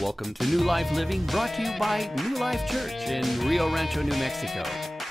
Welcome to New Life Living, brought to you by New Life Church in Rio Rancho, New Mexico.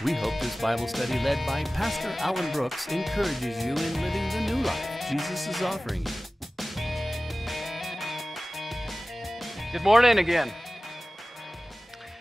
We hope this Bible study, led by Pastor Alan Brooks, encourages you in living the new life Jesus is offering you. Good morning again.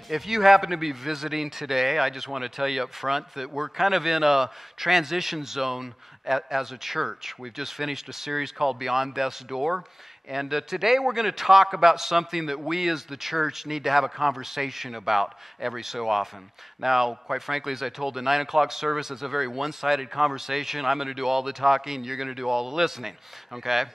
If you happen to be visiting today, I just want to tell you up front that we're kind of in a transition zone as a church. We've just finished a series called Beyond Death's Door, and uh, today we're going to talk about something that we as the church need to have a conversation about every so often. Now, quite frankly, as I told the 9 o'clock service, it's a very one sided conversation. I'm going to do all the talking, you're going to do all the listening, okay?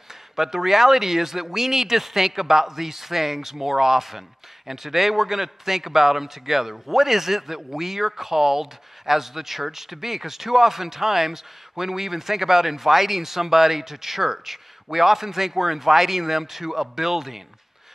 But the reality is that we need to think about these things more often. And today we're going to think about them together. What is it that we are called as the church to be? Because too often times when we even think about inviting somebody to church, we often think we're inviting them to a building.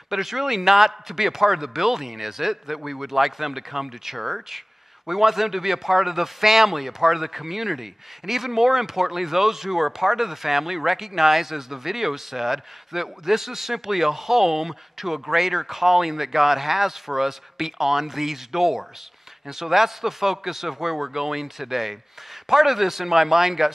But it's really not to be a part of the building, is it, that we would like them to come to church? We want them to be a part of the family, a part of the community. And even more importantly, those who are part of the family recognize, as the video said, that this is simply a home to a greater calling that God has for us beyond these doors. And so that's the focus of where we're going today. Part of this in my mind got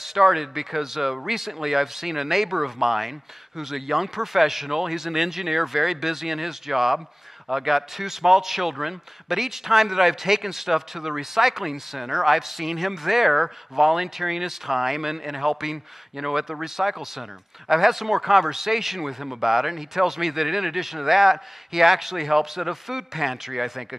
started because uh, recently I've seen a neighbor of mine who's a young professional. He's an engineer, very busy in his job. Uh, got two small children, but each time that I've taken stuff to the recycling center, I've seen him there volunteering his time and, and helping, you know, at the recycle center. I've had some more conversation with him about it, and he tells me that in addition to that, he actually helps at a food pantry, I think, a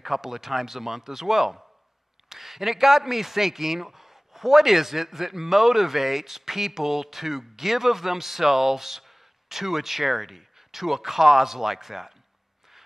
couple of times a month as well. And it got me thinking, what is it that motivates people to give of themselves to a charity, to a cause like that?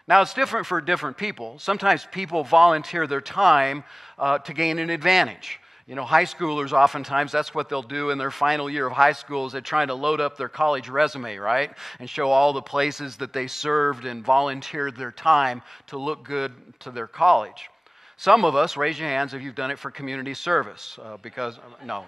Now, it's different for different people. Sometimes people volunteer their time uh, to gain an advantage. You know, high schoolers oftentimes that's what they'll do in their final year of high school is they're trying to load up their college resume, right? And show all the places that they served and volunteered their time to look good to their college. Some of us, raise your hands if you've done it for community service, uh, because uh, no,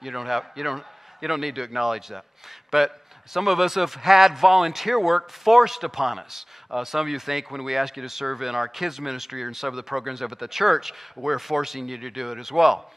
you don't have, you don't, you don't need to acknowledge that. But some of us have had volunteer work forced upon us. Uh, some of you think when we ask you to serve in our kids' ministry or in some of the programs up at the church, we're forcing you to do it as well.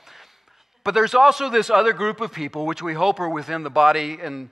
But there's also this other group of people, which we hope are within the body and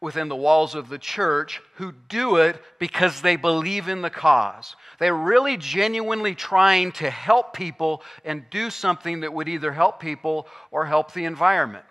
within the walls of the church, who do it because they believe in the cause. They're really genuinely trying to help people and do something that would either help people or help the environment.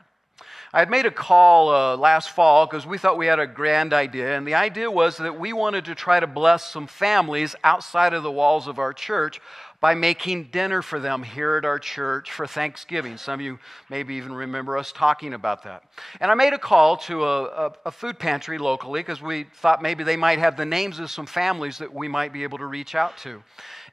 I had made a call uh, last fall because we thought we had a grand idea, and the idea was that we wanted to try to bless some families outside of the walls of our church by making dinner for them here at our church for Thanksgiving. Some of you maybe even remember us talking about that. And I made a call to a, a, a food pantry locally because we thought maybe they might have the names of some families that we might be able to reach out to.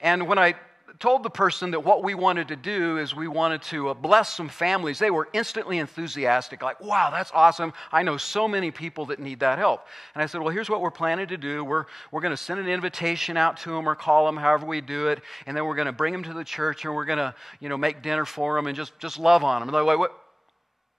And when I told the person that what we wanted to do is we wanted to uh, bless some families, they were instantly enthusiastic, like, wow, that's awesome. I know so many people that need that help. And I said, well, here's what we're planning to do. We're, we're going to send an invitation out to them or call them, however we do it, and then we're going to bring them to the church and we're going to, you know, make dinner for them and just, just love on them. Like, wait, wait,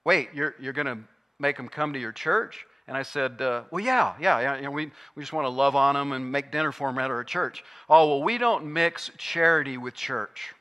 wait you're, you're going to make them come to your church? And I said, uh, Well, yeah, yeah, yeah. You know, we, we just want to love on them and make dinner for them at our church. Oh, well, we don't mix charity with church.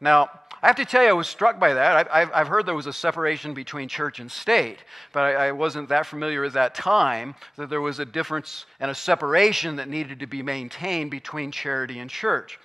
Now, I have to tell you, I was struck by that. I've, I've heard there was a separation between church and state, but I, I wasn't that familiar at that time that there was a difference and a separation that needed to be maintained between charity and church.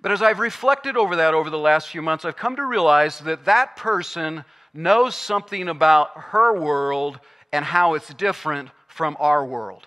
But as I've reflected over that over the last few months, I've come to realize that that person knows something about her world and how it's different from our world.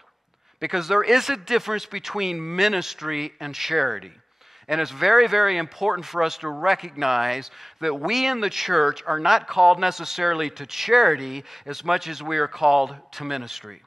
Because there is a difference between ministry and charity. And it's very, very important for us to recognize that we in the church are not called necessarily to charity as much as we are called to ministry.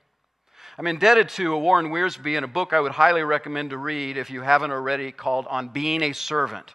I'm indebted to a Warren Wiersbe in a book I would highly recommend to read if you haven't already called On Being a Servant.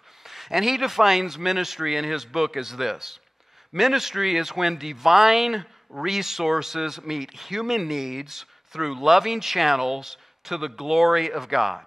And he defines ministry in his book as this Ministry is when divine resources meet human needs through loving channels to the glory of God.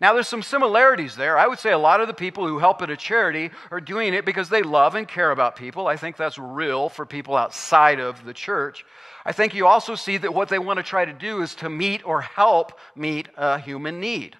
Now, there's some similarities there. I would say a lot of the people who help at a charity are doing it because they love and care about people. I think that's real for people outside of the church. I think you also see that what they want to try to do is to meet or help meet a human need,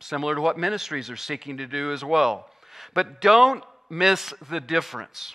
similar to what ministries are seeking to do as well. But don't miss the difference.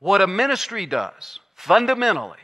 What a ministry does, fundamentally,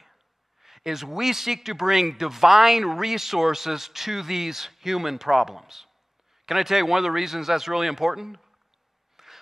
is we seek to bring divine resources to these human problems. Can I tell you one of the reasons that's really important?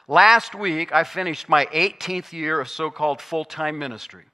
Last week, I finished my 18th year of so called full time ministry.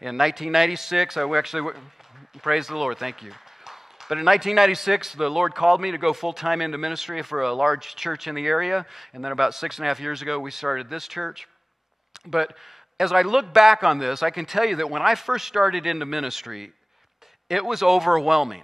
In 1996, I actually, praise the Lord, thank you. But in 1996, the Lord called me to go full time into ministry for a large church in the area. And then about six and a half years ago, we started this church. But as I look back on this, I can tell you that when I first started into ministry, it was overwhelming.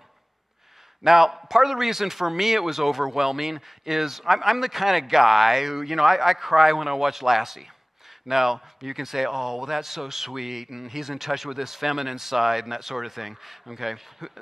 Now, part of the reason for me it was overwhelming is I'm, I'm the kind of guy who, you know, I, I, cry when I watch Lassie. Now, you can say, oh, well, that's so sweet, and he's in touch with his feminine side and that sort of thing. Okay?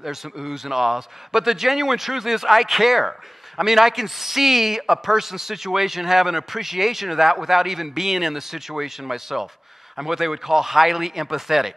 There's some oohs and ahs. But the genuine truth is, I care. I mean, I can see a person's situation, have an appreciation of that without even being in the situation myself. I'm what they would call highly empathetic.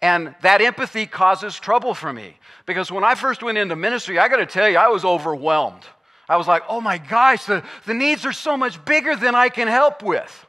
And that empathy causes trouble for me because when I first went into ministry, I got to tell you, I was overwhelmed. I was like, oh my gosh, the, the needs are so much bigger than I can help with.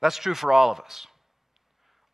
That's true for all of us.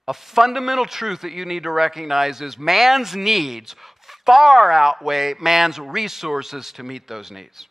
A fundamental truth that you need to recognize is man's needs far outweigh man's resources to meet those needs.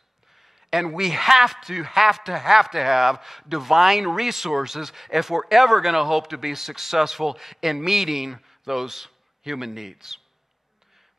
And we have to, have to, have to have divine resources if we're ever going to hope to be successful in meeting those human needs.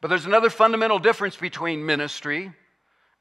But there's another fundamental difference between ministry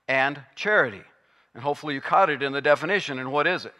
and charity. And hopefully you caught it in the definition. And what is it?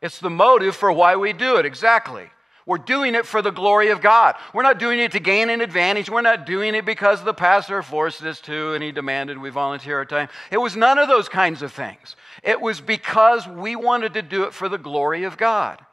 It's the motive for why we do it, exactly. We're doing it for the glory of God. We're not doing it to gain an advantage. We're not doing it because the pastor forced us to and he demanded we volunteer our time. It was none of those kinds of things. It was because we wanted to do it for the glory of God.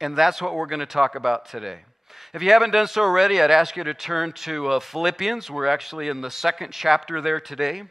And that's what we're going to talk about today. If you haven't done so already, I'd ask you to turn to uh, Philippians. We're actually in the second chapter there today.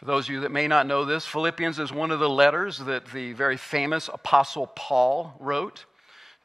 For those of you that may not know this, Philippians is one of the letters that the very famous Apostle Paul wrote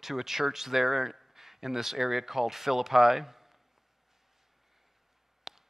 to a church there in this area called Philippi.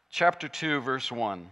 Chapter 2, verse 1.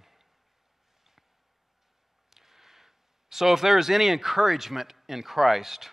So, if there is any encouragement in Christ,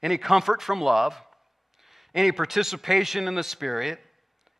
any comfort from love, any participation in the Spirit,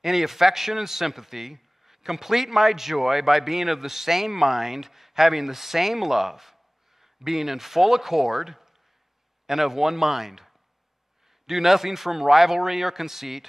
any affection and sympathy, Complete my joy by being of the same mind, having the same love, being in full accord, and of one mind. Do nothing from rivalry or conceit,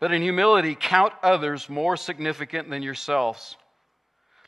but in humility count others more significant than yourselves.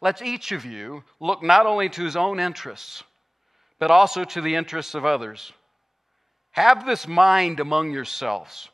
Let each of you look not only to his own interests, but also to the interests of others. Have this mind among yourselves,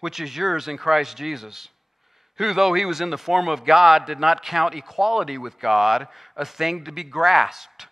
which is yours in Christ Jesus who, though he was in the form of God, did not count equality with God a thing to be grasped.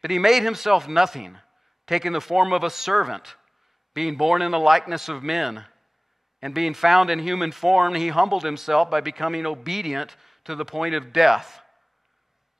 But he made himself nothing, taking the form of a servant, being born in the likeness of men. And being found in human form, he humbled himself by becoming obedient to the point of death,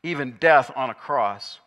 even death on a cross.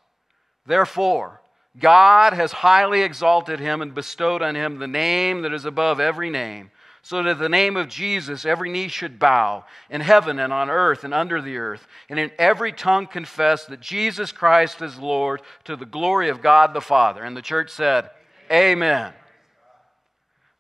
Therefore, God has highly exalted him and bestowed on him the name that is above every name so that the name of Jesus every knee should bow in heaven and on earth and under the earth, and in every tongue confess that Jesus Christ is Lord to the glory of God the Father. And the church said, Amen.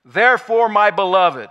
Therefore, my beloved,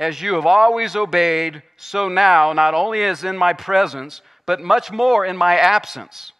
as you have always obeyed, so now, not only as in my presence, but much more in my absence,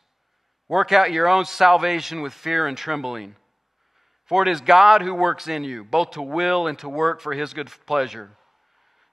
work out your own salvation with fear and trembling. For it is God who works in you, both to will and to work for his good pleasure.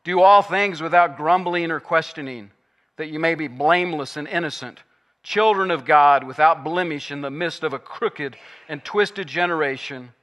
Do all things without grumbling or questioning, that you may be blameless and innocent, children of God without blemish in the midst of a crooked and twisted generation,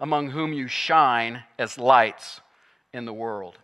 among whom you shine as lights in the world.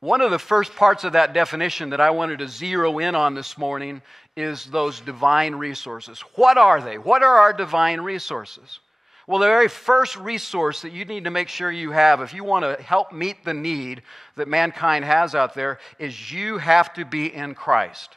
One of the first parts of that definition that I wanted to zero in on this morning is those divine resources. What are they? What are our divine resources? Well, the very first resource that you need to make sure you have if you want to help meet the need that mankind has out there is you have to be in Christ.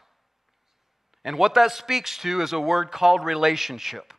And what that speaks to is a word called relationship.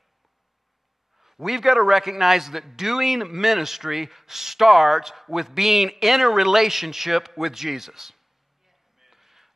We've got to recognize that doing ministry starts with being in a relationship with Jesus.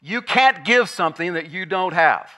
You can't give something that you don't have.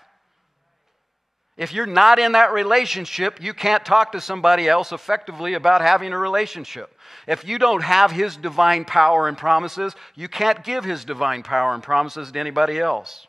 If you're not in that relationship, you can't talk to somebody else effectively about having a relationship. If you don't have His divine power and promises, you can't give His divine power and promises to anybody else.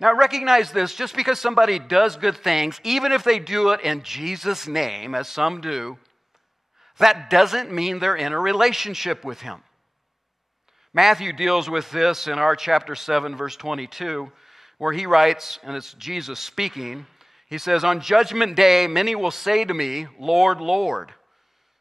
Now, recognize this just because somebody does good things, even if they do it in Jesus' name, as some do, that doesn't mean they're in a relationship with Him. Matthew deals with this in our chapter 7, verse 22, where he writes, and it's Jesus speaking. He says, On judgment day, many will say to me, Lord, Lord.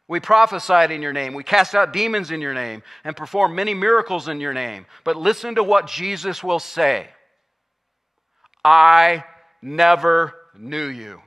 We prophesied in your name. We cast out demons in your name and performed many miracles in your name. But listen to what Jesus will say I never knew you.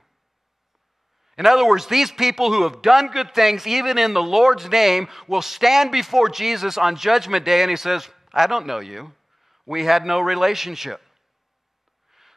In other words, these people who have done good things, even in the Lord's name, will stand before Jesus on Judgment Day and he says, I don't know you. We had no relationship.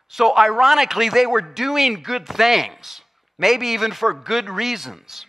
So, ironically, they were doing good things, maybe even for good reasons.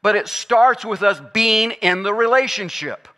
But it starts with us being in the relationship.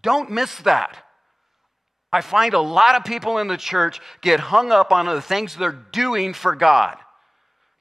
Don't miss that. I find a lot of people in the church get hung up on the things they're doing for God.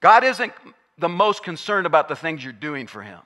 God isn't the most concerned about the things you're doing for Him,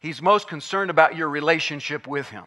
He's most concerned about your relationship with Him.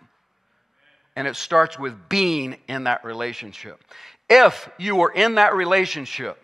And it starts with being in that relationship. If you are in that relationship,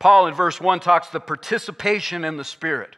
Paul in verse 1 talks the participation in the Spirit.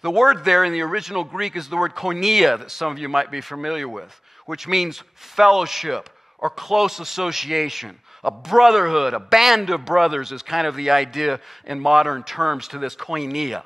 The word there in the original Greek is the word koinonia that some of you might be familiar with, which means fellowship or close association. A brotherhood, a band of brothers is kind of the idea in modern terms to this koinonia.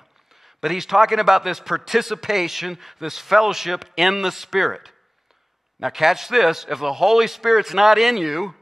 But he's talking about this participation, this fellowship in the Spirit. Now, catch this if the Holy Spirit's not in you,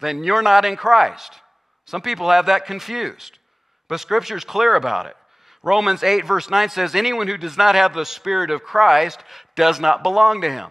then you're not in Christ. Some people have that confused, but Scripture's clear about it. Romans 8, verse 9 says, Anyone who does not have the Spirit of Christ does not belong to him.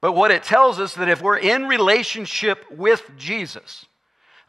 But what it tells us that if we're in relationship with Jesus,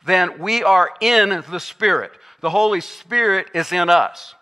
then we are in the Spirit. The Holy Spirit is in us.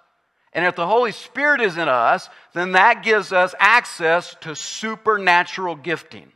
And if the Holy Spirit is in us, then that gives us access to supernatural gifting.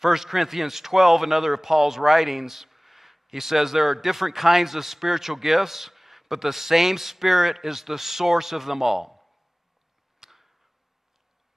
1 Corinthians 12, another of Paul's writings, he says there are different kinds of spiritual gifts, but the same Spirit is the source of them all.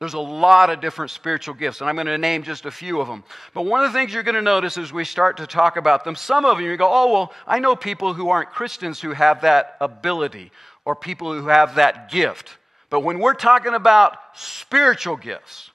There's a lot of different spiritual gifts, and I'm going to name just a few of them. But one of the things you're going to notice as we start to talk about them, some of them you go, oh, well, I know people who aren't Christians who have that ability or people who have that gift. But when we're talking about spiritual gifts,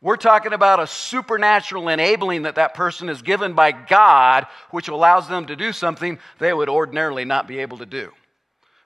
we're talking about a supernatural enabling that that person is given by God, which allows them to do something they would ordinarily not be able to do.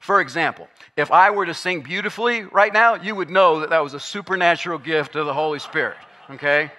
For example, if I were to sing beautifully right now, you would know that that was a supernatural gift of the Holy Spirit, okay?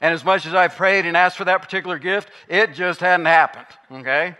And as much as I prayed and asked for that particular gift, it just hadn't happened, okay?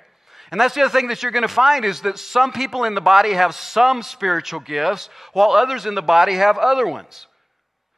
And that's the other thing that you're going to find is that some people in the body have some spiritual gifts, while others in the body have other ones.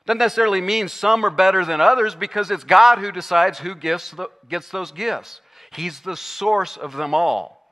Doesn't necessarily mean some are better than others because it's God who decides who gets, the, gets those gifts. He's the source of them all.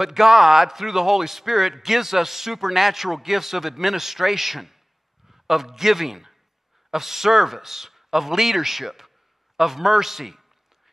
But God, through the Holy Spirit, gives us supernatural gifts of administration, of giving, of service, of leadership, of mercy.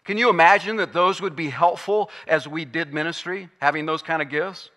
Can you imagine that those would be helpful as we did ministry, having those kind of gifts?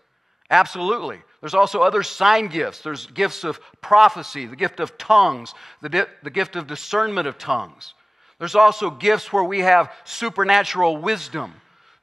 Absolutely. There's also other sign gifts. There's gifts of prophecy, the gift of tongues, the, di- the gift of discernment of tongues. There's also gifts where we have supernatural wisdom,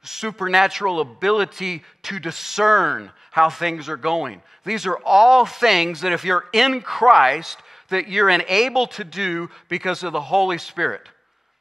supernatural ability to discern how things are going. These are all things that if you're in Christ, that you're enabled to do because of the Holy Spirit.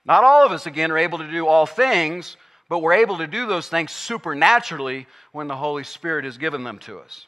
Not all of us, again, are able to do all things, but we're able to do those things supernaturally when the Holy Spirit has given them to us.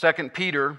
2 Peter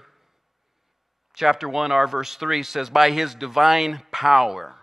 chapter 1 our verse 3 says by his divine power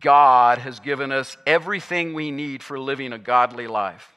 God has given us everything we need for living a godly life.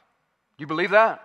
Do you believe that?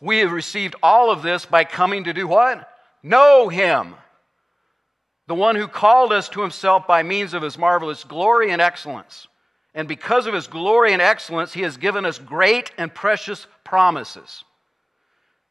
We have received all of this by coming to do what? Know Him. The one who called us to Himself by means of His marvelous glory and excellence. And because of His glory and excellence, He has given us great and precious promises.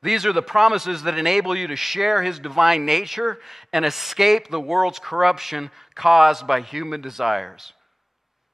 These are the promises that enable you to share His divine nature and escape the world's corruption caused by human desires.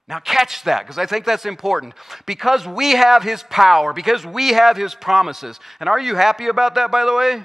Now, catch that because I think that's important. Because we have His power, because we have His promises. And are you happy about that, by the way?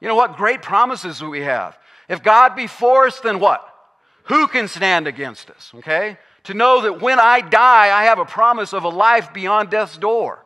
You know what? Great promises we have. If God be for us, then what? Who can stand against us? Okay? To know that when I die, I have a promise of a life beyond death's door.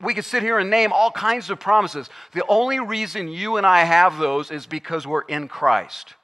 We could sit here and name all kinds of promises. The only reason you and I have those is because we're in Christ.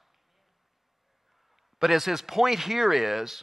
But as his point here is,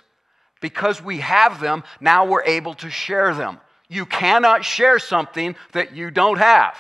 because we have them, now we're able to share them. You cannot share something that you don't have.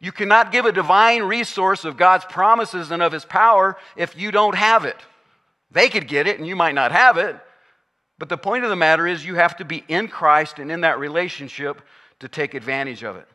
You cannot give a divine resource of God's promises and of His power if you don't have it. They could get it and you might not have it. But the point of the matter is, you have to be in Christ and in that relationship to take advantage of it.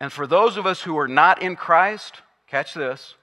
And for those of us who are not in Christ, catch this,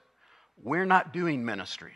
we're not doing ministry,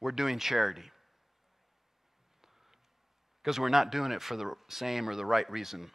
we're doing charity because we're not doing it for the same or the right reason.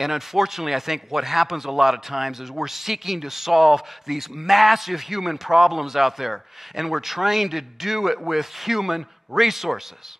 And unfortunately, I think what happens a lot of times is we're seeking to solve these massive human problems out there, and we're trying to do it with human resources,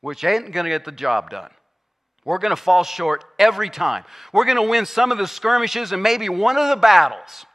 which ain't going to get the job done. We're going to fall short every time. We're going to win some of the skirmishes and maybe one of the battles.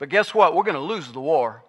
But guess what? We're going to lose the war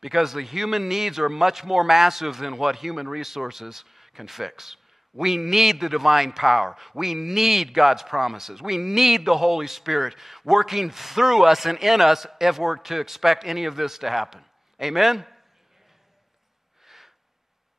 because the human needs are much more massive than what human resources can fix. We need the divine power. We need God's promises. We need the Holy Spirit working through us and in us if we're to expect any of this to happen. Amen?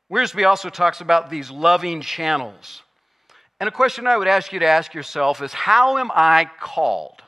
Wiersbe also talks about these loving channels. And a question I would ask you to ask yourself is how am I called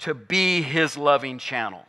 to be his loving channel?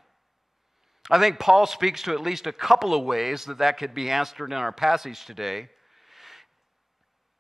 I think Paul speaks to at least a couple of ways that that could be answered in our passage today.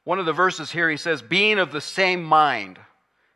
One of the verses here, he says, being of the same mind,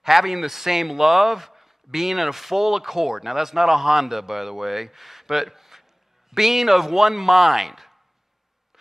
having the same love, being in a full accord. Now, that's not a Honda, by the way, but being of one mind.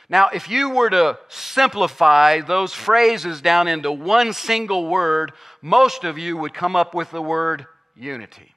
Now, if you were to simplify those phrases down into one single word, most of you would come up with the word unity.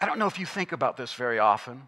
I don't know if you think about this very often,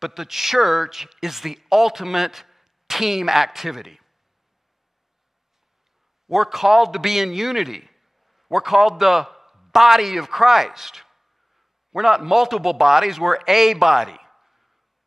but the church is the ultimate team activity. We're called to be in unity. We're called the body of Christ. We're not multiple bodies, we're a body.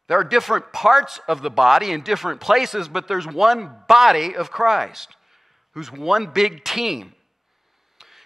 There are different parts of the body in different places, but there's one body of Christ who's one big team.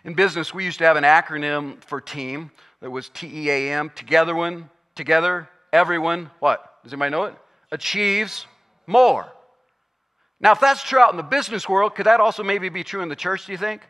In business, we used to have an acronym for team that was T E A M, together one, together, everyone, what? Does anybody know it? Achieves more. Now, if that's true out in the business world, could that also maybe be true in the church, do you think?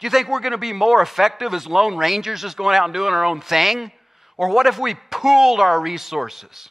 Do you think we're going to be more effective as lone rangers just going out and doing our own thing? Or what if we pooled our resources,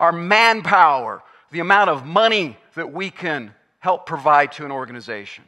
our manpower, the amount of money that we can help provide to an organization?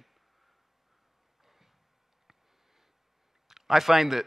I find that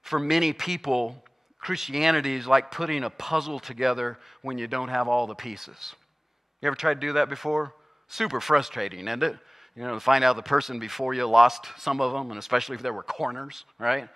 for many people, Christianity is like putting a puzzle together when you don't have all the pieces. You ever tried to do that before? Super frustrating, isn't it? You know, to find out the person before you lost some of them, and especially if there were corners, right?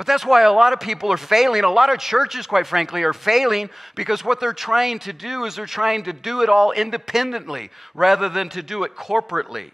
But that's why a lot of people are failing. A lot of churches, quite frankly, are failing because what they're trying to do is they're trying to do it all independently rather than to do it corporately.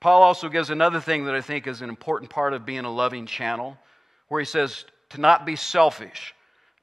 Paul also gives another thing that I think is an important part of being a loving channel, where he says to not be selfish,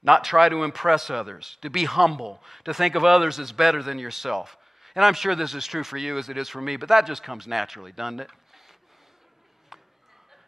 not try to impress others, to be humble, to think of others as better than yourself. And I'm sure this is true for you as it is for me, but that just comes naturally, doesn't it?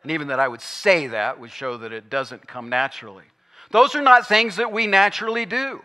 And even that I would say that would show that it doesn't come naturally. Those are not things that we naturally do.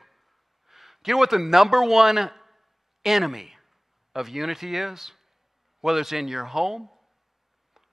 Do you know what the number one enemy of unity is? whether it's in your home,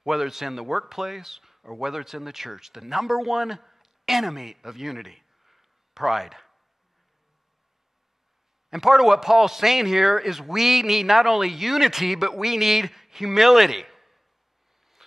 whether it's in the workplace, or whether it's in the church. The number one enemy of unity pride. And part of what Paul's saying here is we need not only unity, but we need humility.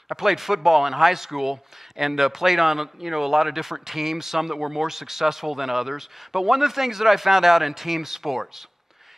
I played football in high school and uh, played on you know, a lot of different teams, some that were more successful than others. But one of the things that I found out in team sports,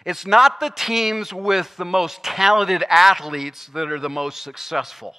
it's not the teams with the most talented athletes that are the most successful.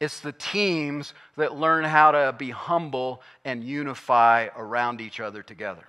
It's the teams that learn how to be humble and unify around each other together.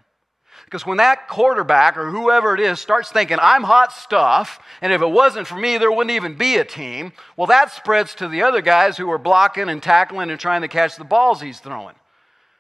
Because when that quarterback or whoever it is starts thinking, I'm hot stuff, and if it wasn't for me, there wouldn't even be a team, well, that spreads to the other guys who are blocking and tackling and trying to catch the balls he's throwing.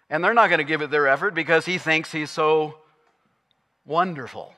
And they're not going to give it their effort because he thinks he's so wonderful.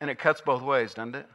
And it cuts both ways, doesn't it?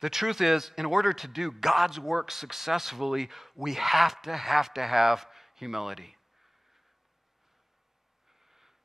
The truth is, in order to do God's work successfully, we have to have to have humility.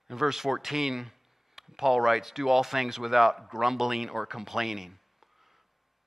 In verse 14, Paul writes, Do all things without grumbling or complaining.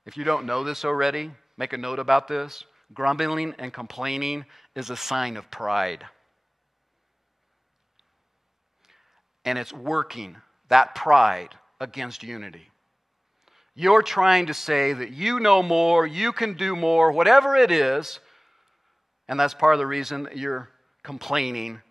If you don't know this already, make a note about this. Grumbling and complaining is a sign of pride. And it's working that pride against unity. You're trying to say that you know more, you can do more, whatever it is, and that's part of the reason that you're complaining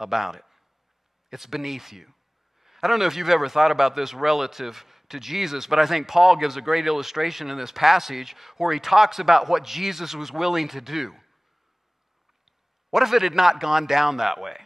about it. It's beneath you. I don't know if you've ever thought about this relative to Jesus, but I think Paul gives a great illustration in this passage where he talks about what Jesus was willing to do. What if it had not gone down that way?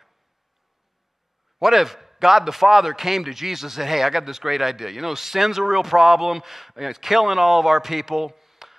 What if God the Father came to Jesus and said, Hey, I got this great idea. You know, sin's a real problem, it's killing all of our people.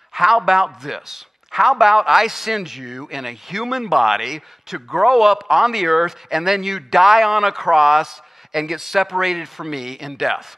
How about this? How about I send you in a human body to grow up on the earth and then you die on a cross and get separated from me in death?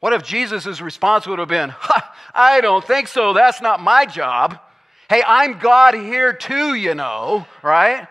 What if Jesus' response would have been, I don't think so, that's not my job. Hey, I'm God here too, you know, right?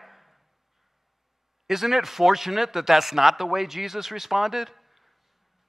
Isn't it fortunate that that's not the way Jesus responded?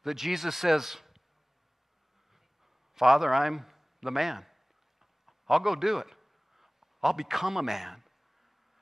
That Jesus says, Father, I'm the man. I'll go do it. I'll become a man.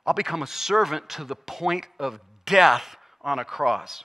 I'll become a servant to the point of death on a cross.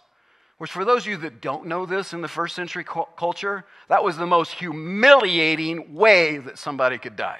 Which, for those of you that don't know this in the first century culture, that was the most humiliating way that somebody could die.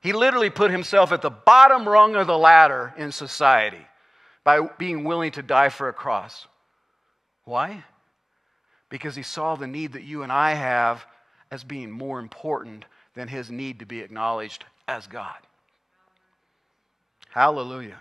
He literally put himself at the bottom rung of the ladder in society by being willing to die for a cross. Why? Because he saw the need that you and I have as being more important than his need to be acknowledged as God. Hallelujah.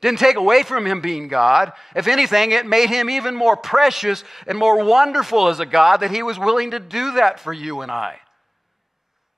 Didn't take away from him being God. If anything, it made him even more precious and more wonderful as a God that he was willing to do that for you and I.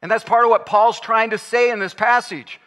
And that's part of what Paul's trying to say in this passage.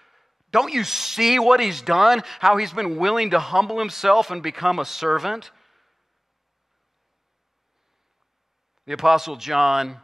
Don't you see what he's done? How he's been willing to humble himself and become a servant? The Apostle John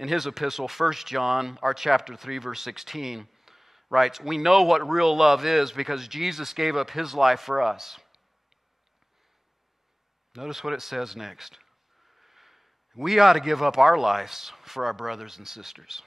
in his epistle, 1 John, our chapter 3, verse 16, writes, We know what real love is because Jesus gave up his life for us. Notice what it says next. We ought to give up our lives for our brothers and sisters.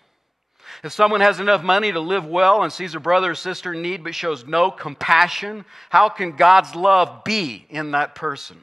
If someone has enough money to live well and sees a brother or sister in need but shows no compassion, how can God's love be in that person?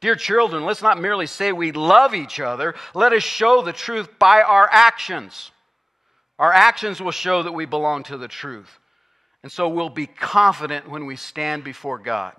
Dear children, let's not merely say we love each other, let us show the truth by our actions. Our actions will show that we belong to the truth. And so we'll be confident when we stand before God.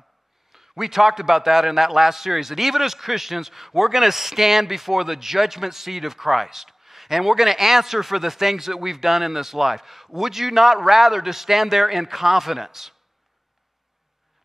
We talked about that in that last series that even as Christians, we're going to stand before the judgment seat of Christ. And we're going to answer for the things that we've done in this life. Would you not rather to stand there in confidence?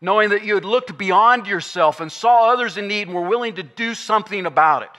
Knowing that you had looked beyond yourself and saw others in need and were willing to do something about it,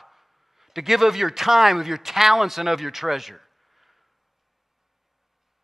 to give of your time, of your talents, and of your treasure?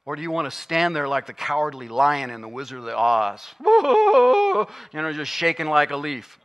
Or do you want to stand there like the cowardly lion in the Wizard of the Oz? You know, just shaking like a leaf.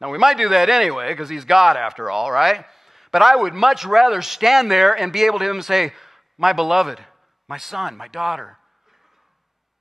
Now, we might do that anyway, because he's God after all, right? But I would much rather stand there and be able to him say, My beloved, my son, my daughter,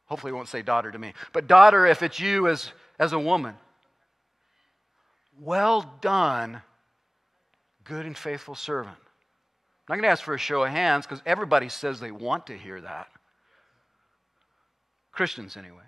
Hopefully, won't say daughter to me. But daughter, if it's you as, as a woman, well done, good and faithful servant. I'm not going to ask for a show of hands because everybody says they want to hear that. Christians, anyway.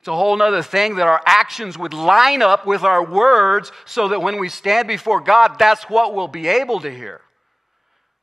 It's a whole other thing that our actions would line up with our words so that when we stand before God, that's what we'll be able to hear.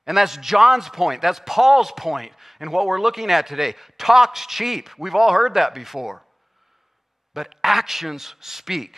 And that's John's point. That's Paul's point in what we're looking at today. Talk's cheap. We've all heard that before. But actions speak.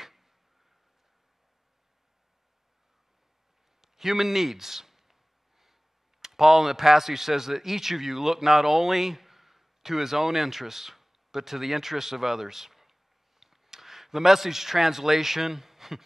Human needs. Paul in the passage says that each of you look not only to his own interests, but to the interests of others. The message translation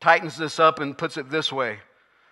tightens this up and puts it this way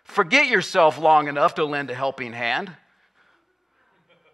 Forget yourself long enough to lend a helping hand.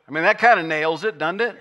I mean, that kind of nails it, doesn't it?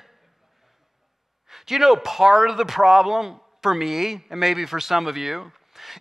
Do you know part of the problem for me, and maybe for some of you,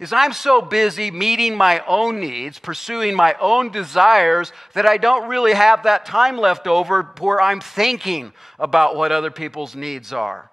is I'm so busy meeting my own needs, pursuing my own desires, that I don't really have that time left over where I'm thinking about what other people's needs are.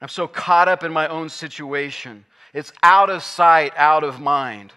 I'm so caught up in my own situation. It's out of sight, out of mind.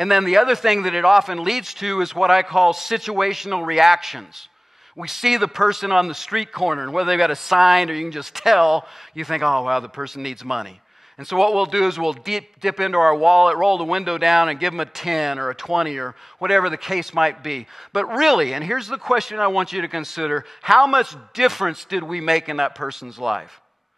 And then the other thing that it often leads to is what I call situational reactions. We see the person on the street corner, and whether they've got a sign or you can just tell, you think, oh, wow, the person needs money. And so what we'll do is we'll dip, dip into our wallet, roll the window down, and give them a 10 or a 20 or whatever the case might be. But really, and here's the question I want you to consider how much difference did we make in that person's life?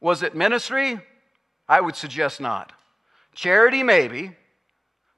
Was it ministry? I would suggest not. Charity, maybe,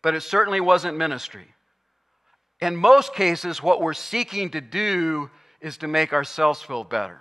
but it certainly wasn't ministry. In most cases, what we're seeking to do is to make ourselves feel better,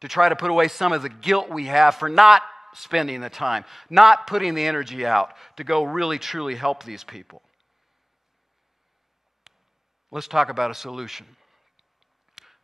to try to put away some of the guilt we have for not spending the time, not putting the energy out to go really, truly help these people. Let's talk about a solution.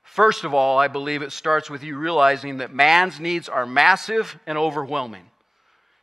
First of all, I believe it starts with you realizing that man's needs are massive and overwhelming.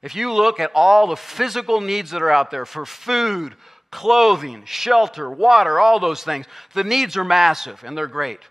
If you look at all the physical needs that are out there for food, clothing, shelter, water, all those things, the needs are massive and they're great.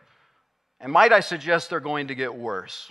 And might I suggest they're going to get worse?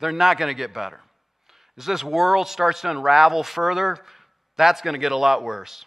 They're not going to get better. As this world starts to unravel further, that's going to get a lot worse.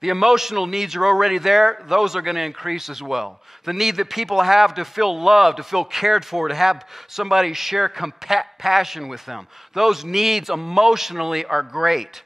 The emotional needs are already there, those are going to increase as well. The need that people have to feel loved, to feel cared for, to have somebody share compassion with them, those needs emotionally are great.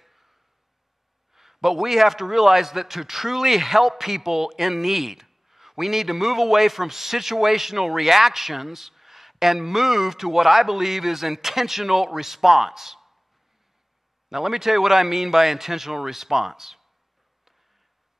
But we have to realize that to truly help people in need, we need to move away from situational reactions and move to what I believe is intentional response. Now, let me tell you what I mean by intentional response.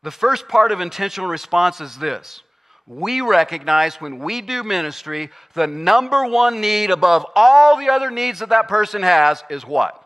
The first part of intentional response is this we recognize when we do ministry, the number one need above all the other needs that that person has is what?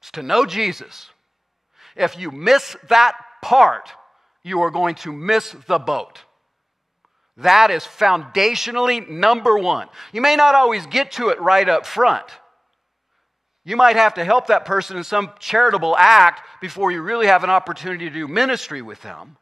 It's to know Jesus. If you miss that part, you are going to miss the boat. That is foundationally number one. You may not always get to it right up front. You might have to help that person in some charitable act before you really have an opportunity to do ministry with them.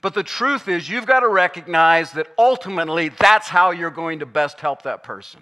But the truth is, you've got to recognize that ultimately that's how you're going to best help that person.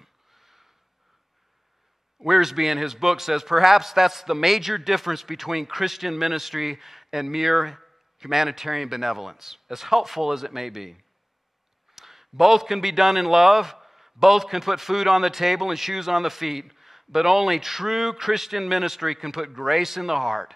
Wiersbe in his book says perhaps that's the major difference between Christian ministry and mere humanitarian benevolence, as helpful as it may be. Both can be done in love, both can put food on the table and shoes on the feet, but only true Christian ministry can put grace in the heart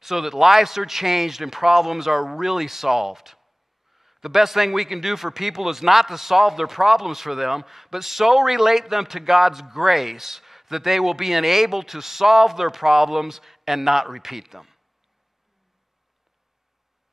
so that lives are changed and problems are really solved. The best thing we can do for people is not to solve their problems for them, but so relate them to God's grace that they will be enabled to solve their problems and not repeat them.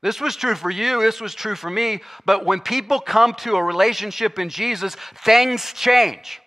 This was true for you, this was true for me, but when people come to a relationship in Jesus, things change.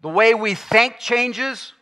The way we think changes,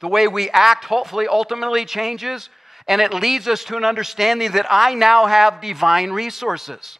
the way we act hopefully ultimately changes, and it leads us to an understanding that I now have divine resources.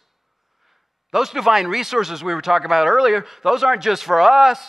Those divine resources we were talking about earlier, those aren't just for us.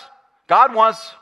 God wants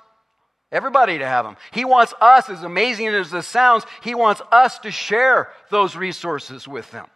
everybody to have them. He wants us, as amazing as this sounds, He wants us to share those resources with them.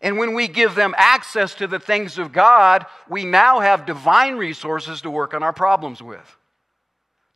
And when we give them access to the things of God, we now have divine resources to work on our problems with.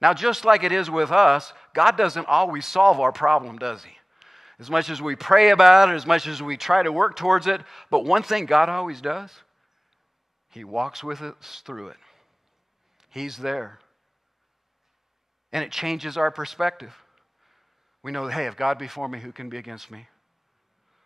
Now, just like it is with us, God doesn't always solve our problem, does He? As much as we pray about it, as much as we try to work towards it, but one thing God always does He walks with us through it. He's there. And it changes our perspective. We know, hey, if God be for me, who can be against me?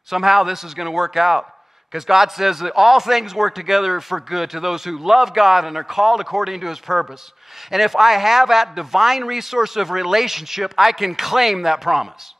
Somehow this is going to work out. Because God says that all things work together for good to those who love God and are called according to his purpose. And if I have that divine resource of relationship, I can claim that promise.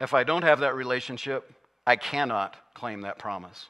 If I don't have that relationship, I cannot claim that promise.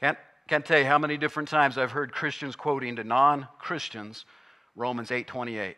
Can't, can't tell you how many different times I've heard Christians quoting to non Christians Romans 8 28.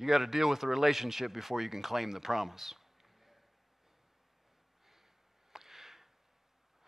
You got to deal with the relationship before you can claim the promise.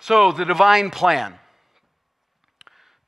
So, the divine plan.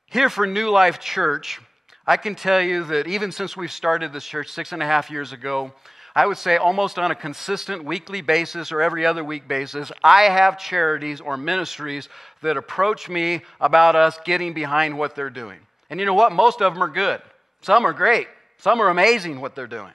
Here for New Life Church, I can tell you that even since we've started this church six and a half years ago, I would say almost on a consistent weekly basis or every other week basis, I have charities or ministries that approach me about us getting behind what they're doing. And you know what? Most of them are good. Some are great. Some are amazing what they're doing.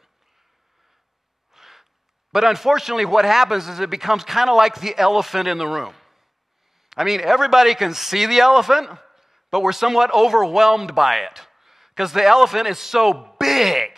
But unfortunately, what happens is it becomes kind of like the elephant in the room. I mean, everybody can see the elephant, but we're somewhat overwhelmed by it because the elephant is so big.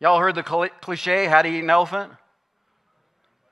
Y'all heard the cliche how to eat an elephant?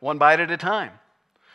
One bite at a time.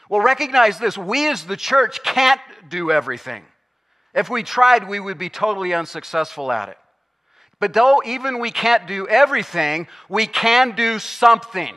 Well, recognize this we as the church can't do everything. If we tried, we would be totally unsuccessful at it. But though even we can't do everything, we can do something.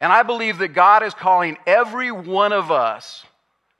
And I believe that God is calling every one of us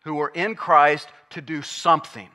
who are in Christ to do something.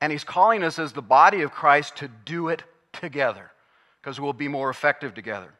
And He's calling us as the body of Christ to do it together because we'll be more effective together.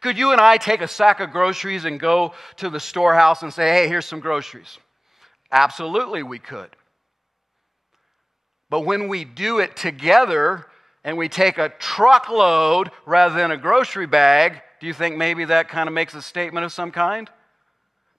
Could you and I take a sack of groceries and go to the storehouse and say, hey, here's some groceries? Absolutely, we could. But when we do it together and we take a truckload rather than a grocery bag, do you think maybe that kind of makes a statement of some kind?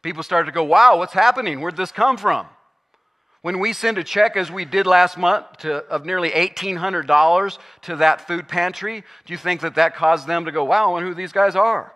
People start to go, wow, what's happening? Where'd this come from? When we send a check, as we did last month, to, of nearly $1,800 to that food pantry, do you think that that caused them to go, wow, I wonder who these guys are?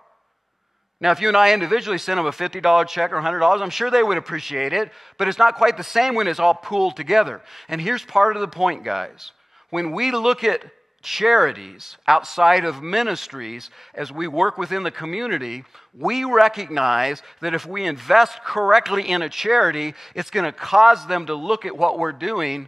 Now, if you and I individually sent them a $50 check or $100, I'm sure they would appreciate it, but it's not quite the same when it's all pooled together. And here's part of the point, guys. When we look at charities outside of ministries as we work within the community, we recognize that if we invest correctly in a charity, it's going to cause them to look at what we're doing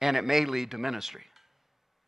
and it may lead to ministry.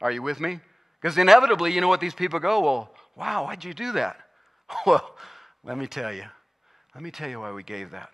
Are you with me? Because inevitably, you know what these people go, well, wow, why'd you do that? Well, let me tell you. Let me tell you why we gave that.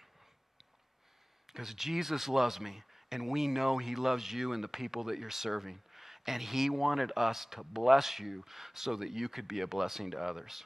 Because Jesus loves me, and we know He loves you and the people that you're serving. And He wanted us to bless you so that you could be a blessing to others.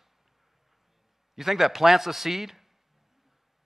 You think that plants a seed?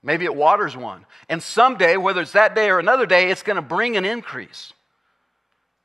Maybe it waters one. And someday, whether it's that day or another day, it's going to bring an increase.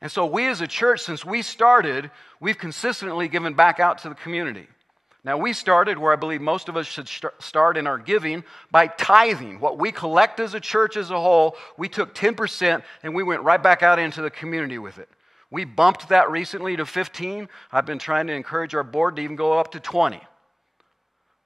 And so, we as a church, since we started, we've consistently given back out to the community. Now, we started where I believe most of us should start in our giving by tithing. What we collect as a church as a whole, we took 10% and we went right back out into the community with it. We bumped that recently to 15. I've been trying to encourage our board to even go up to 20.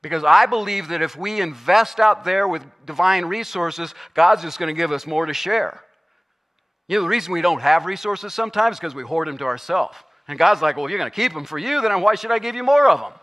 Because I believe that if we invest out there with divine resources, God's just going to give us more to share. You know, the reason we don't have resources sometimes is because we hoard them to ourselves. And God's like, well, if you're going to keep them for you, then why should I give you more of them?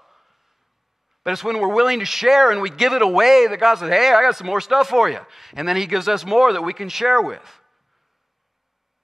But it's when we're willing to share and we give it away that God says, Hey, I got some more stuff for you. And then He gives us more that we can share with.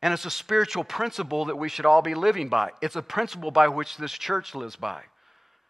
And it's a spiritual principle that we should all be living by. It's a principle by which this church lives by.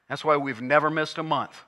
That's why we've never missed a month.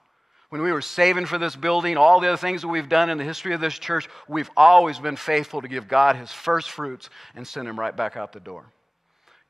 When we were saving for this building, all the other things that we've done in the history of this church, we've always been faithful to give God His first fruits and send Him right back out the door.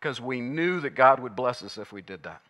Because we knew that God would bless us if we did that.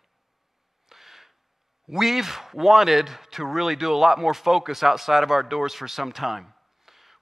We've wanted to really do a lot more focus outside of our doors for some time.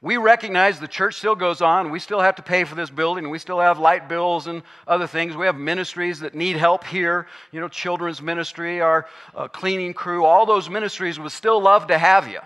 We recognize the church still goes on. We still have to pay for this building. We still have light bills and other things. We have ministries that need help here. You know, children's ministry, our uh, cleaning crew, all those ministries would still love to have you.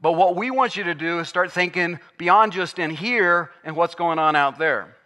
But what we want you to do is start thinking beyond just in here and what's going on out there.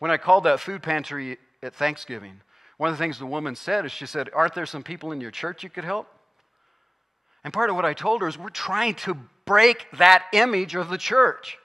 When I called that food pantry at Thanksgiving, one of the things the woman said is she said, Aren't there some people in your church you could help? And part of what I told her is we're trying to break that image of the church.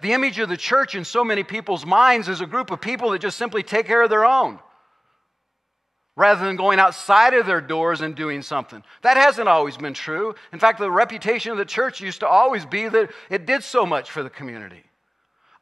The image of the church in so many people's minds is a group of people that just simply take care of their own rather than going outside of their doors and doing something. That hasn't always been true. In fact, the reputation of the church used to always be that it did so much for the community.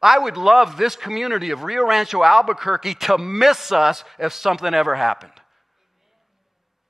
I would love this community of Rio Rancho Albuquerque to miss us if something ever happened.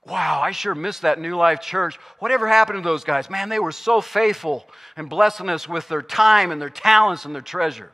Wow, I sure miss that New Life Church. Whatever happened to those guys? Man, they were so faithful and blessing us with their time and their talents and their treasure.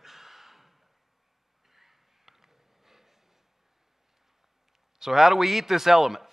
So, how do we eat this element?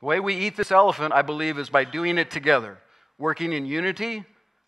The way we eat this elephant, I believe, is by doing it together, working in unity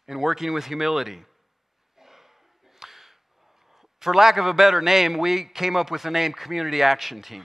and working with humility. For lack of a better name, we came up with the name Community Action Team.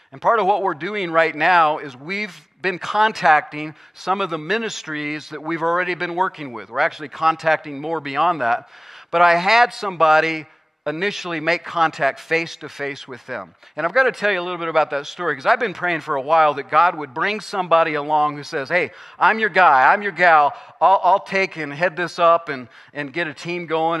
And part of what we're doing right now is we've been contacting some of the ministries that we've already been working with. We're actually contacting more beyond that. But I had somebody initially make contact face to face with them. And I've got to tell you a little bit about that story because I've been praying for a while that God would bring somebody along who says, Hey, I'm your guy, I'm your gal. I'll, I'll take and head this up and, and get a team going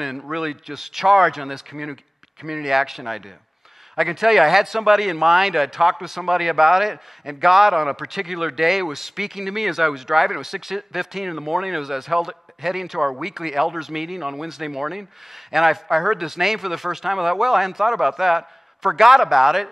and really just charge on this community, community action idea. I can tell you, I had somebody in mind. I talked with somebody about it, and God, on a particular day, was speaking to me as I was driving. It was 6:15 in the morning. It was as held, heading to our weekly elders meeting on Wednesday morning, and I, I heard this name for the first time. I thought, well, I hadn't thought about that. Forgot about it.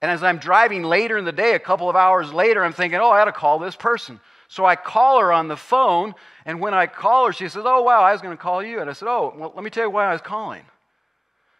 And as I'm driving later in the day, a couple of hours later, I'm thinking, oh, I ought to call this person. So I call her on the phone, and when I call her, she says, oh, wow, I was going to call you. And I said, oh, well, let me tell you why I was calling.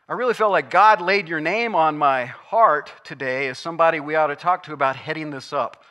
I really felt like God laid your name on my heart today as somebody we ought to talk to about heading this up.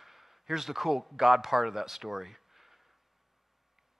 Here's the cool God part of that story.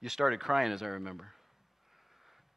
You started crying, as I remember.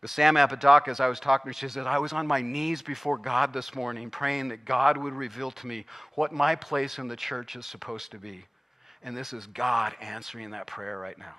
But Sam Apodaca, as I was talking to her, she said, I was on my knees before God this morning praying that God would reveal to me what my place in the church is supposed to be. And this is God answering that prayer right now.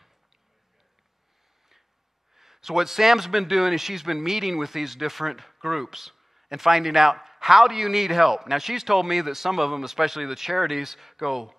So, what Sam's been doing is she's been meeting with these different groups and finding out how do you need help. Now, she's told me that some of them, especially the charities, go,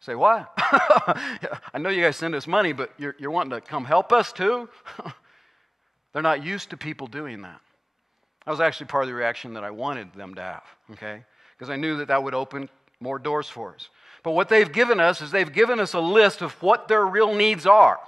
Say, what? I know you guys send us money, but you're, you're wanting to come help us too? They're not used to people doing that. That was actually part of the reaction that I wanted them to have, okay? Because I knew that that would open more doors for us. But what they've given us is they've given us a list of what their real needs are.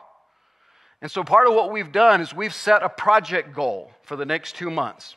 And so part of what we've done is we've set a project goal for the next two months.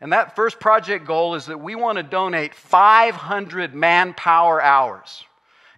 And that first project goal is that we want to donate 500 manpower hours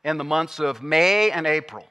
in the months of May and April.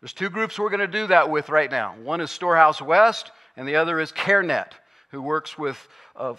There's two groups we're going to do that with right now. One is Storehouse West, and the other is CareNet, who works with uh,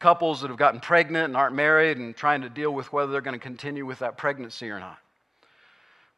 couples that have gotten pregnant and aren't married and trying to deal with whether they're going to continue with that pregnancy or not.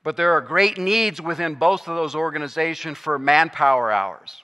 But there are great needs within both of those organizations for manpower hours.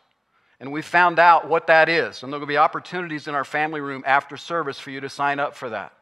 And we found out what that is. And there will be opportunities in our family room after service for you to sign up for that.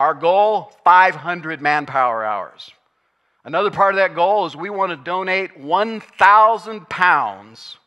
Our goal 500 manpower hours. Another part of that goal is we want to donate 1,000 pounds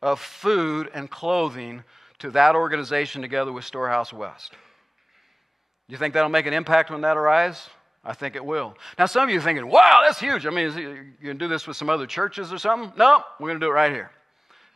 of food and clothing to that organization together with Storehouse West. Do You think that'll make an impact when that arrives? I think it will. Now, some of you are thinking, wow, that's huge. I mean, is, you to do this with some other churches or something? No, we're going to do it right here.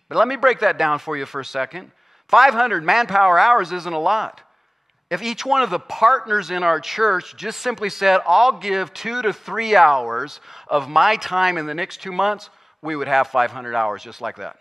But let me break that down for you for a second. 500 manpower hours isn't a lot. If each one of the partners in our church just simply said, I'll give two to three hours of my time in the next two months, we would have 500 hours just like that.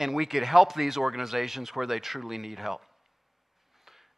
And we could help these organizations where they truly need help.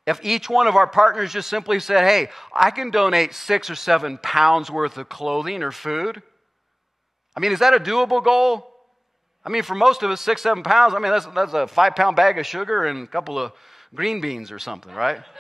If each one of our partners just simply said, hey, I can donate six or seven pounds worth of clothing or food, I mean, is that a doable goal? I mean, for most of us, six, seven pounds, I mean, that's, that's a five pound bag of sugar and a couple of green beans or something, right?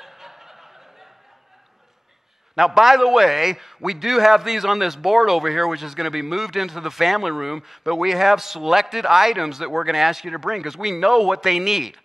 Now, by the way, we do have these on this board over here, which is going to be moved into the family room, but we have selected items that we're going to ask you to bring because we know what they need.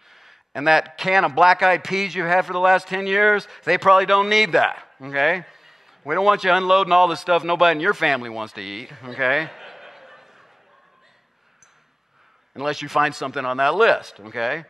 And that can of black eyed peas you've had for the last 10 years, they probably don't need that, okay? We don't want you unloading all the stuff nobody in your family wants to eat, okay? Unless you find something on that list, okay?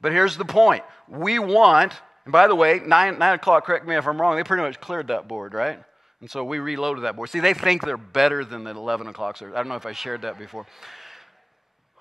But here's the point we want, and by the way, 9, 9 o'clock, correct me if I'm wrong, they pretty much cleared that board, right? And so we reloaded that board. See, they think they're better than the 11 o'clock service. I don't know if I shared that before.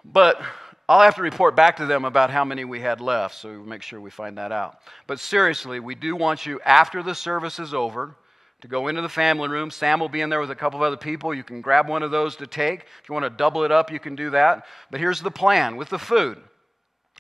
But I'll have to report back to them about how many we had left, so we make sure we find that out. But seriously, we do want you, after the service is over, to go into the family room. Sam will be in there with a couple of other people. You can grab one of those to take. If you want to double it up, you can do that. But here's the plan with the food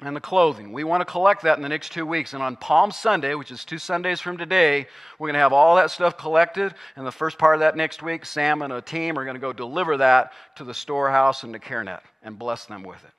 and the clothing. We want to collect that in the next two weeks. And on Palm Sunday, which is two Sundays from today, we're going to have all that stuff collected. And the first part of that next week, Sam and a team are going to go deliver that to the storehouse and to CareNet and bless them with it.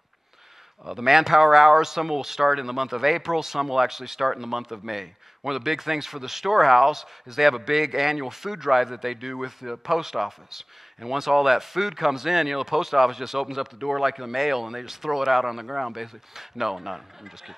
Uh, the manpower hours, some will start in the month of April, some will actually start in the month of May. One of the big things for the storehouse is they have a big annual food drive that they do with the post office. And once all that food comes in, you know, the post office just opens up the door like the mail and they just throw it out on the ground, basically. No, not, I'm just kidding.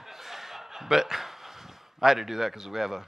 But I had to do that because we have a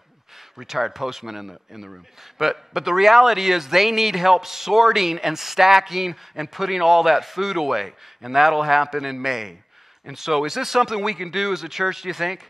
retired postman in the, in the room. But, but the reality is they need help sorting and stacking and putting all that food away. And that'll happen in May. And so, is this something we can do as a church, do you think?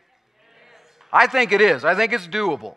I think it is. I think it's doable.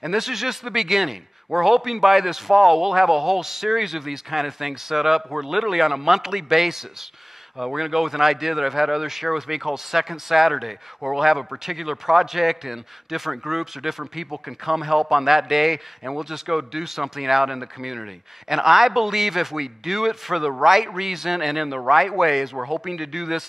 And this is just the beginning. We're hoping by this fall we'll have a whole series of these kind of things set up. We're literally on a monthly basis. Uh, we're going to go with an idea that I've had others share with me called Second Saturday, where we'll have a particular project and different groups or different people can come help on that day, and we'll just go do something out in the community. And I believe if we do it for the right reason and in the right ways, we're hoping to do this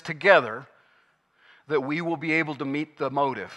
together, that we will be able to meet the motive.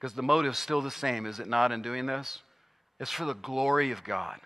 Because the motive's still the same, is it not, in doing this? It's for the glory of God.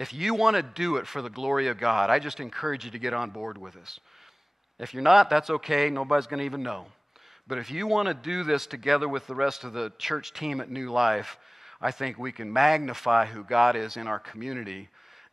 If you want to do it for the glory of God, I just encourage you to get on board with us. If you're not, that's okay. Nobody's going to even know. But if you want to do this together with the rest of the church team at New Life, I think we can magnify who God is in our community,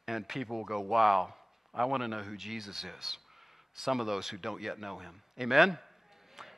and people will go, wow, I want to know who Jesus is. Some of those who don't yet know him. Amen?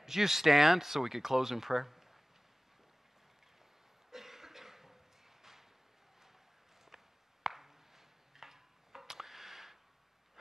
Would you stand so we could close in prayer?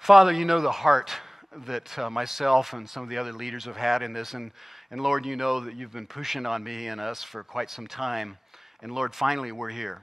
Father, you know the heart that uh, myself and some of the other leaders have had in this. And, and Lord, you know that you've been pushing on me and us for quite some time. And Lord, finally we're here.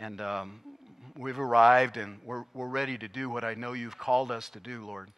And um, we've arrived and we're, we're ready to do what I know you've called us to do, Lord.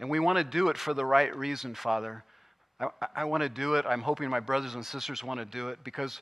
And we want to do it for the right reason, Father. I, I want to do it. I'm hoping my brothers and sisters want to do it because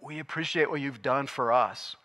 we appreciate what you've done for us.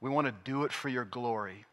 We want to do it for your glory.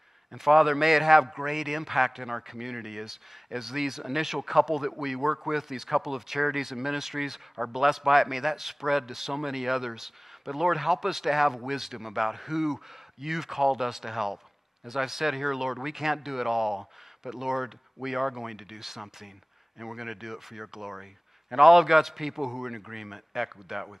And Father, may it have great impact in our community as, as these initial couple that we work with, these couple of charities and ministries are blessed by it. May that spread to so many others. But Lord, help us to have wisdom about who you've called us to help. As I've said here, Lord, we can't do it all, but Lord, we are going to do something, and we're going to do it for your glory. And all of God's people who are in agreement echoed that with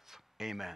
Amen.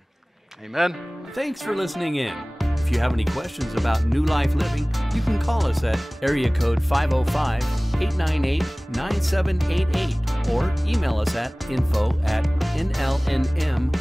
Amen. Thanks for listening in. If you have any questions about New Life Living, you can call us at area code 505 898 9788 or email us at info at nlnm.org.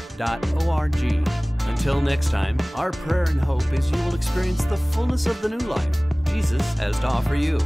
Until next time, our prayer and hope is you will experience the fullness of the new life Jesus has to offer you.